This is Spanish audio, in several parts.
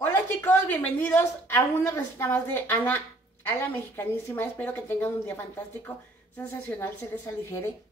Hola chicos, bienvenidos a una receta más de Ana, a la mexicanísima. Espero que tengan un día fantástico, sensacional, se les aligere.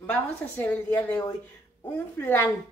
Vamos a hacer el día de hoy un flan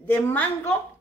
de mango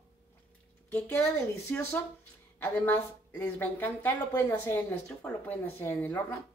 que queda delicioso. Además, les va a encantar. Lo pueden hacer en la estufa, lo pueden hacer en el horno,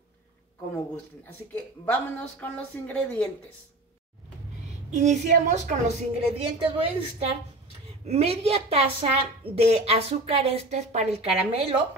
como gusten. Así que vámonos con los ingredientes. Iniciamos con los ingredientes. Voy a necesitar media taza de azúcar este es para el caramelo,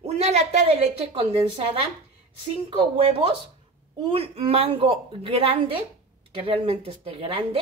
una lata de leche condensada, cinco huevos, un mango grande, que realmente esté grande,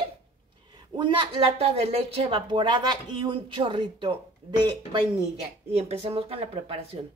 una lata de leche evaporada y un chorrito de vainilla. Y empecemos con la preparación.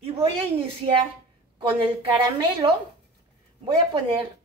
Y voy a iniciar con el caramelo. Voy a poner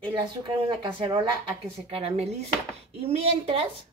el azúcar en una cacerola a que se caramelice. Y mientras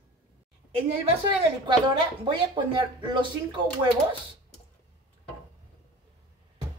en el vaso de la licuadora voy a poner los cinco huevos.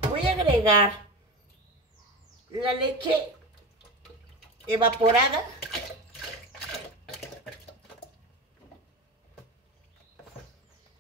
Voy a agregar la leche evaporada.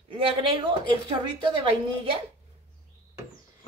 Le agrego el chorrito de vainilla.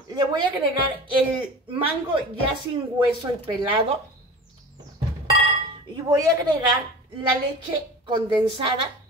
Le voy a agregar el mango ya sin hueso y pelado. Y voy a agregar la leche condensada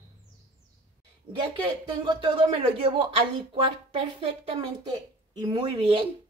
ya que tengo todo, me lo llevo a licuar perfectamente y muy bien.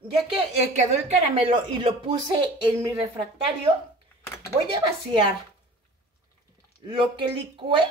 Ya que eh, quedó el caramelo y lo puse en mi refractario, voy a vaciar lo que licué.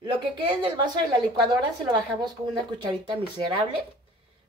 Lo que quede en el vaso de la licuadora se lo bajamos con una cucharita miserable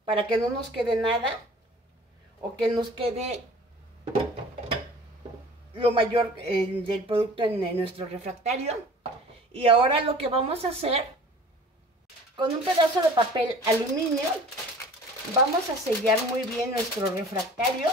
para que no nos quede nada o que nos quede lo mayor eh, del producto en, nuestro refractario. Y ahora lo que vamos a hacer, con un pedazo de papel aluminio, vamos a sellar muy bien nuestro refractario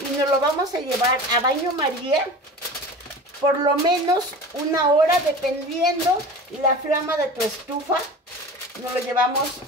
y nos lo vamos a llevar a baño María por lo menos una hora dependiendo la flama de tu estufa. Nos lo llevamos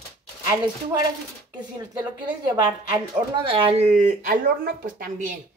a la estufa, ahora que si te lo quieres llevar al horno, al, al horno pues también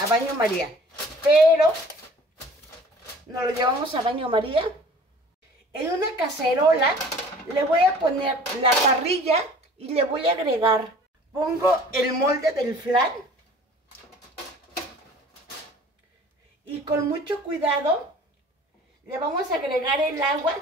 a baño María. Pero nos lo llevamos a baño María. En una cacerola le voy a poner la parrilla y le voy a agregar. Pongo el molde del flan. Y con mucho cuidado le vamos a agregar el agua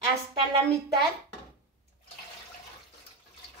hasta la mitad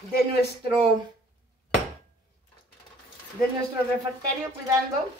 de nuestro de nuestro refractario cuidando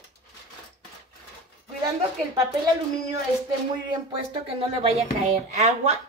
cuidando que el papel aluminio esté muy bien puesto que no le vaya a caer agua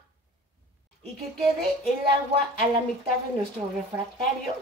y que quede el agua a la mitad de nuestro refractario.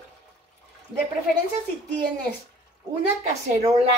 De preferencia si tienes una cacerola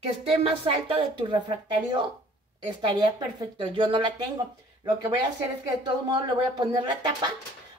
que esté más alta de tu refractario estaría perfecto. Yo no la tengo. Lo que voy a hacer es que de todos modos le voy a poner la tapa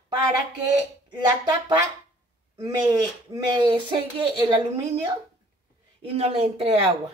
para que la tapa me, me selle el aluminio y no le entre agua.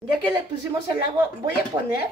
Ya que le pusimos el agua, voy a poner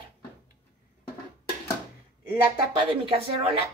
la tapa de mi cacerola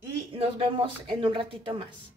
y nos vemos en un ratito más.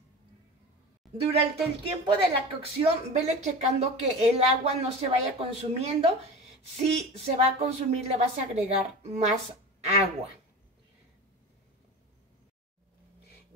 Durante el tiempo de la cocción, vele checando que el agua no se vaya consumiendo. Si se va a consumir, le vas a agregar más agua.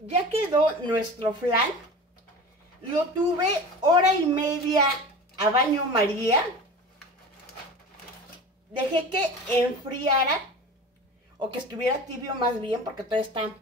Ya quedó nuestro flan. Lo tuve hora y media a baño María. Dejé que enfriara o que estuviera tibio más bien porque todo está,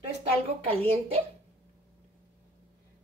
todo está algo caliente.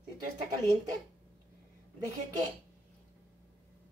¿Sí? Todo está caliente. Dejé que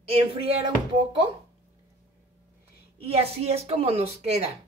enfriara un poco y así es como nos queda.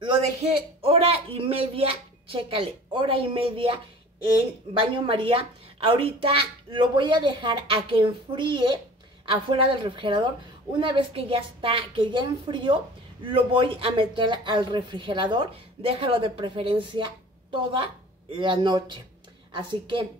Lo dejé hora y media, chécale, hora y media en baño María. Ahorita lo voy a dejar a que enfríe afuera del refrigerador. Una vez que ya está, que ya enfrió, lo voy a meter al refrigerador. Déjalo de preferencia toda la noche. Así que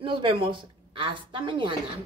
nos vemos hasta mañana.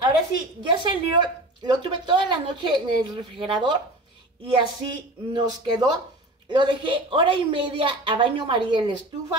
Ahora sí, ya salió, lo tuve toda la noche en el refrigerador y así nos quedó. Lo dejé hora y media a baño María en la estufa.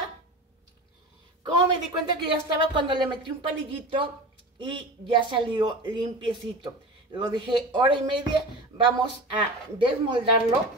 Como me di cuenta que ya estaba cuando le metí un palillito y ya salió limpiecito. Lo dejé hora y media, vamos a desmoldarlo.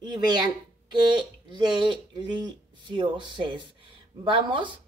Y vean qué delicioso es. Vamos,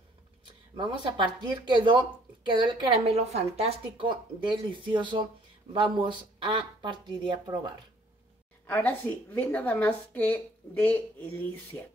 vamos a partir, quedó, quedó el caramelo fantástico, delicioso. Vamos a partir y a probar. Ahora sí, ven nada más que delicia.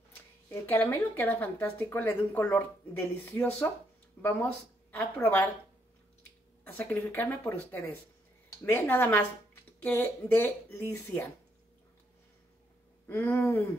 El caramelo queda fantástico, le da un color delicioso. Vamos a probar, a sacrificarme por ustedes. Ven nada más, qué delicia. Mmm.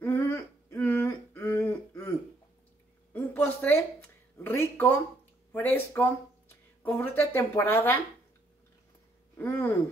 Mmm, mmm, mmm, Un postre rico, fresco, con fruta de temporada. Mmm.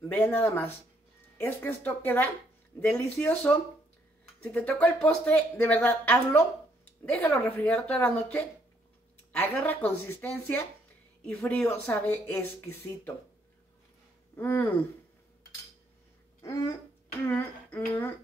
Vean nada más. Es que esto queda delicioso. Si te toca el postre, de verdad, hazlo. Déjalo refrigerar toda la noche. Agarra consistencia y frío sabe exquisito. Mmm. Mmm, mmm,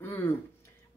mmm,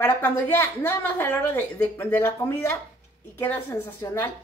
Para cuando ya, nada más a la hora de, de la comida y queda sensacional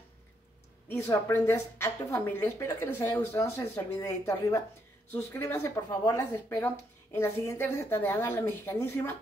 y sorprendes a tu familia. Espero que les haya gustado. No se les olvide dedito arriba Suscríbanse, por favor, las espero en la siguiente receta de Ana, la mexicanísima.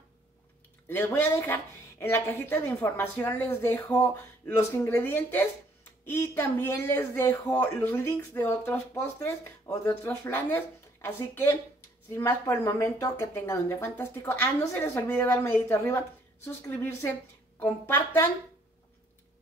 Les voy a dejar en la cajita de información, les dejo los ingredientes y también les dejo los links de otros postres o de otros flanes. Así que, sin más por el momento, que tengan un día fantástico. Ah, no se les olvide darme dedito arriba, suscribirse, compartan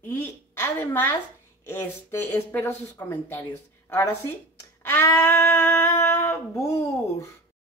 y además, este, espero sus comentarios. Ahora sí, ¡Abur!